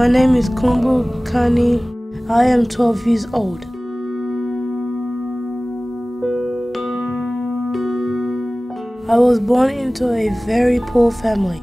My name is Kumbu Kani. I am 12 years old. I was born into a very poor family.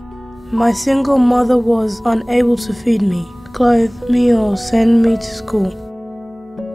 My single mother was unable to feed me, clothe me, or send me to school.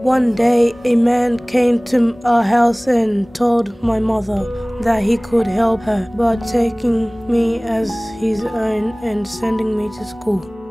One day, a man came to our house and told my mother that he could help her by taking me as his own and sending me to school.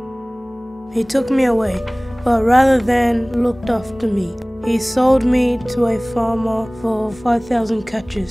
He took me away, but rather than looked after me, he sold me to a farmer for 5,000 kwacha.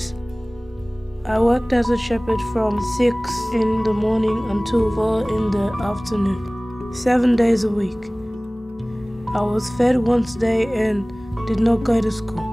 I worked as a shepherd from 6 in the morning until 4 in the afternoon, seven days a week. I was fed once a day and did not go to school.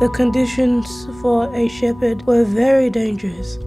The conditions for a shepherd were very dangerous.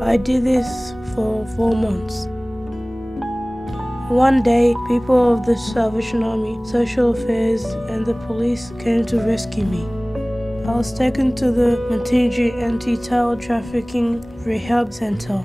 I did this for four months. One day, people of the Salvation Army, Social Affairs, and the police came to rescue me. I was taken to the Mchinji Anti-Child Trafficking Rehab Center.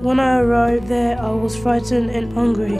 When I arrived there, I was frightened and hungry.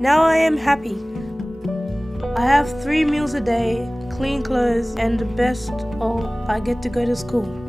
Now I am happy. I have three meals a day, clean clothes, and the best of all, I get to go to school.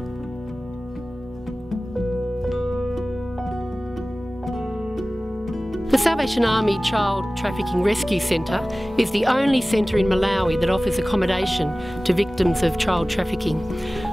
Salvation Army Child Trafficking Rescue Centre is the only centre in Malawi that offers accommodation to victims of child trafficking.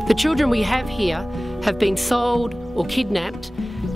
The children we have here have been sold or kidnapped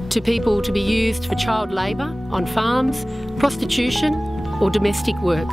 to people to be used for child labour on farms, prostitution or domestic work.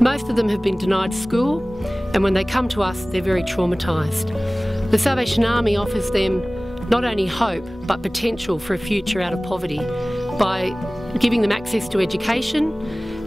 Most of them have been denied school and when they come to us they're very traumatised. The Salvation Army offers them not only hope but potential for a future out of poverty by giving them access to education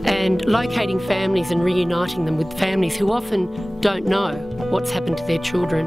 and locating families and reuniting them with families who often don't know what's happened to their children.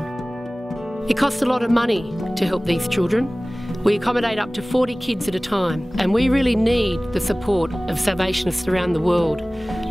It costs a lot of money to help these children. We accommodate up to 40 kids at a time and we really need the support of Salvationists around the world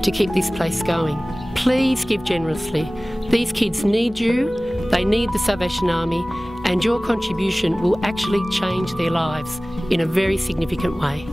to keep this place going. Please give generously. These kids need you, they need the Salvation Army and your contribution will actually change their lives in a very significant way.